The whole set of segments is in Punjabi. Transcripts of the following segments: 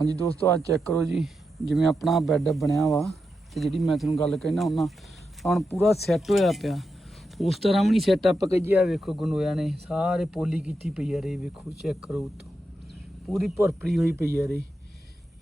ਹਾਂਜੀ ਦੋਸਤੋ ਆ ਚੈੱਕ ਕਰੋ ਜੀ। ਜਿਵੇਂ ਆਪਣਾ ਬੈੱਡ ਬਣਿਆ ਵਾ ਤੇ ਜਿਹੜੀ ਮੈਂ ਤੁਹਾਨੂੰ ਗੱਲ ਕਹਿਣਾ ਹੁੰਦਾ, ਹੁਣ ਪੂਰਾ ਸੈੱਟ ਹੋਇਆ ਪਿਆ। ਉਸ ਤਰ੍ਹਾਂ ਵੀ ਨਹੀਂ ਸੈੱਟ ਅਪ ਕਹੀ ਆ ਵੇਖੋ ਗੰਡੋਇਆ ਨੇ, ਸਾਰੇ ਪੋਲੀ ਕੀਤੀ ਪਈ ਆ ਰੇ, ਵੇਖੋ ਚੈੱਕ ਕਰੋ ਉੱਤੋਂ। ਪੂਰੀ ਭਰਪਰੀ ਹੋਈ ਪਈ ਆ ਰੇ।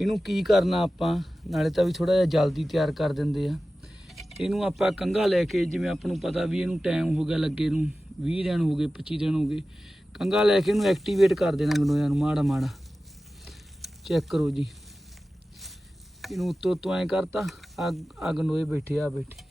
ਇਹਨੂੰ ਕੀ ਕਰਨਾ ਆਪਾਂ? ਨਾਲੇ ਤਾਂ ਵੀ ਥੋੜਾ ਜਿਹਾ ਜਲਦੀ ਤਿਆਰ ਕਰ ਦਿੰਦੇ ਆ। ਇਹਨੂੰ ਆਪਾਂ ਕੰਗਾ ਲੈ ਕੇ, ਜਿਵੇਂ ਆਪਾਂ ਨੂੰ ਪਤਾ ਵੀ ਇਹਨੂੰ ਟਾਈਮ ਹੋ ਗਿਆ ਲੱਗੇ ਨੂੰ 20 ਦਿਨ ਹੋ ਗਏ 25 ਦਿਨ ਹੋ ਗਏ ਕੰਗਾ ਲੈ ਕੇ ਇਹਨੂੰ ਐਕਟੀਵੇਟ ਕਰ ਦੇਣਾ ਗੰਡੋਇਆ ਨੂੰ ਮਾੜਾ ਮਾੜਾ ਚੈੱਕ ਕਰੋ ਜੀ। ਇਹਨੂੰ ਉੱਤੋਂ ਤੋਂ ਐ ਕਰਤਾ ਆ ਆ ਗੰਡੋਏ ਬੈਠੇ ਆ ਬੈਠੇ।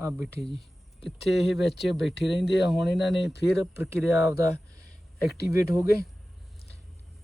ਆ ਬੈਠੇ ਜੀ। ਕਿੱਥੇ ਇਹ ਵਿੱਚ ਬੈਠੇ ਰਹਿੰਦੇ ਆ, ਹੁਣ ਇਹਨਾਂ ਨੇ ਫਿਰ ਪ੍ਰਕਿਰਿਆ ਆਪਦਾ ਐਕਟੀਵੇਟ ਹੋ ਗਏ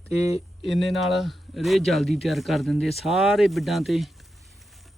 ਤੇ ਇਹਨੇ ਨਾਲ ਰੇ ਜਲਦੀ ਤਿਆਰ ਕਰ ਦਿੰਦੇ ਸਾਰੇ ਬਿੱਡਾਂ ਤੇ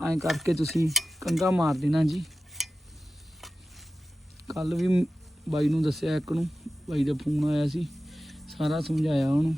ਐਂ ਕਰਕੇ ਤੁਸੀਂ ਕੰਗਾ ਮਾਰ ਦੇਣਾ ਜੀ। ਕੱਲ ਵੀ ਬਾਈ ਨੂੰ ਦੱਸਿਆ ਇੱਕ ਨੂੰ, ਬਾਈ ਦਾ ਫੋਨ ਆਇਆ ਸੀ, ਸਾਰਾ ਸਮਝਾਇਆ ਉਹਨੂੰ।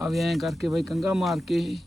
ਆਵੇ ਐਂ ਕਰਕੇ ਬਾਈ ਕੰਗਾ ਮਾਰ ਕੇ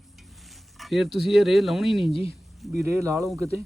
ਫਿਰ ਤੁਸੀਂ ਇਹ ਰੇਹ ਲਾਉਣੀ ਨਹੀਂ ਜੀ, ਵੀ ਰੇਹ ਲਾ ਲਓ ਕਿਤੇ।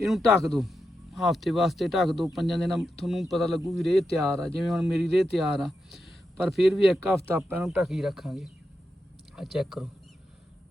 ਇਹਨੂੰ ਢੱਕ ਦਿਓ ਹਫ਼ਤੇ ਵਾਸਤੇ ਢੱਕ ਦਿਓ ਪੰਜਾਂ ਦਿਨਾਂ ਤੁਹਾਨੂੰ ਪਤਾ ਲੱਗੂ ਵੀ ਰੇਹ ਤਿਆਰ ਆ, ਜਿਵੇਂ ਹੁਣ ਮੇਰੀ ਰੇਹ ਤਿਆਰ ਆ। ਪਰ ਫਿਰ ਵੀ ਇੱਕ ਹਫਤਾ ਆਪਾਂ ਇਹਨੂੰ ਢੱਕੀ ਰੱਖਾਂਗੇ। ਆ ਚੈੱਕ ਕਰੋ।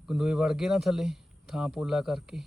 ਗੰਡੋਏ ਵੜ ਗਏ ਨਾ ਥੱਲੇ, ਥਾਂ ਪੋਲਾ ਕਰਕੇ।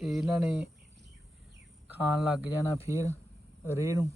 ਤੇ ਇਹਨਾਂ ਨੇ ਖਾਣ ਲੱਗ ਜਾਣਾ ਫਿਰ ਰੇਹ ਨੂੰ।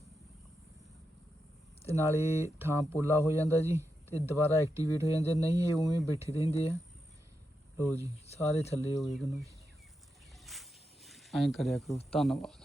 ਤੇ ਨਾਲੇ ਥਾਂ ਪੋਲਾ ਹੋ ਜਾਂਦਾ ਜੀ ਤੇ ਦੁਬਾਰਾ ਐਕਟੀਵੇਟ ਹੋ ਜਾਂਦੇ ਨਹੀਂ, ਇਹ ਉਵੇਂ ਬੈਠੇ ਰਹਿੰਦੇ ਆ। ਲੋ ਜੀ, ਸਾਰੇ ਥੱਲੇ ਹੋ ਗਏ ਗੰਡੋਏ ਐਂ ਕਰਿਆ ਕਰੋ। ਧੰਨਵਾਦ।